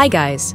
Hi guys!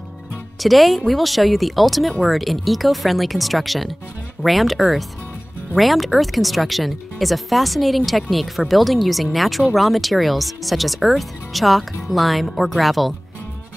Today we will show you the ultimate word in eco-friendly construction, rammed earth. Rammed earth construction is a fascinating technique for building using natural raw materials such as earth, chalk, lime, or gravel.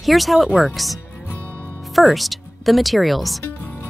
Here's how it works. First, the materials.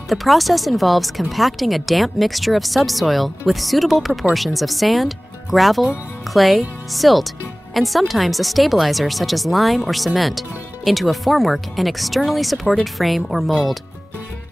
The process involves compacting a damp mixture of subsoil with suitable proportions of sand, gravel, clay, silt, and sometimes a stabilizer such as lime or cement into a formwork and externally supported frame or mold.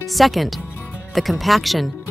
Second, the compaction.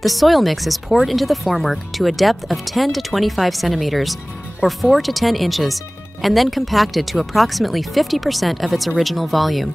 The soil mix is poured into the formwork to a depth of 10 to 25 centimeters or 4 to 10 inches and then compacted to approximately 50% of its original volume.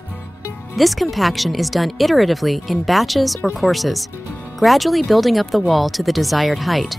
This compaction is done iteratively in batches or courses, gradually building up the wall to the desired height.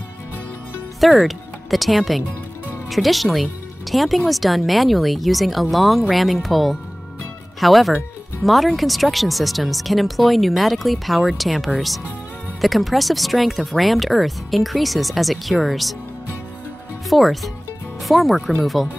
Third, the tamping. Traditionally, tamping was done manually using a long ramming pole. However, modern construction systems can employ pneumatically powered tampers. The compressive strength of rammed earth increases as it cures. Fourth, formwork removal.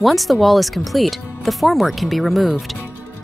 Once the wall is complete, the formwork can be removed.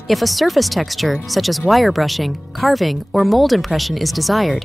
If a surface texture, such as wire brushing, carving, or mold impression, is desired,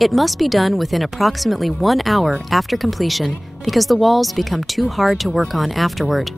it must be done within approximately one hour after completion because the walls become too hard to work on afterward.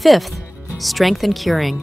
Fifth, strength and curing.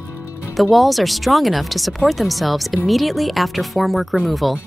The walls are strong enough to support themselves immediately after formwork removal.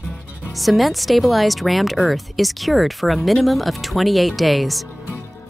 Cement stabilized rammed earth is cured for a minimum of 28 days.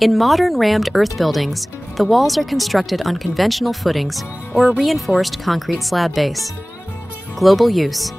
In modern rammed earth buildings, the walls are constructed on conventional footings or a reinforced concrete slab base. Global use.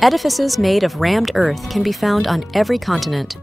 Edifices made of rammed earth can be found on every continent.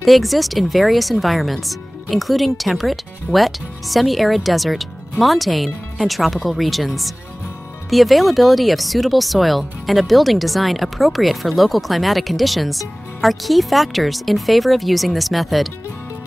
They exist in various environments, including temperate, wet, semi arid desert, montane, and tropical regions. The availability of suitable soil and a building design appropriate for local climatic conditions are key factors in favor of using this method.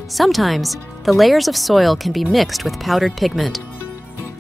Sometimes, the layers of soil can be mixed with powdered pigment.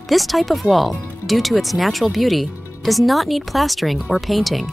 This type of wall, due to its natural beauty, does not need plastering or painting.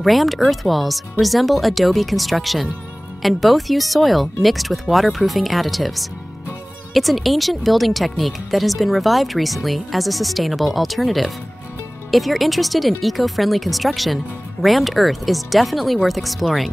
Rammed earth walls resemble adobe construction, and both use soil mixed with waterproofing additives. It's an ancient building technique that has been revived recently as a sustainable alternative. If you're interested in eco friendly construction, rammed earth is definitely worth exploring.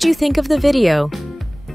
Did you think of the video?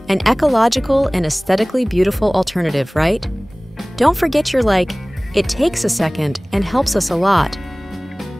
An ecological and aesthetically beautiful alternative, right? Don't forget your like, it takes a second and helps us a lot.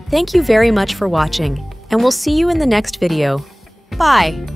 Thank you very much for watching, and we'll see you in the next video. Bye.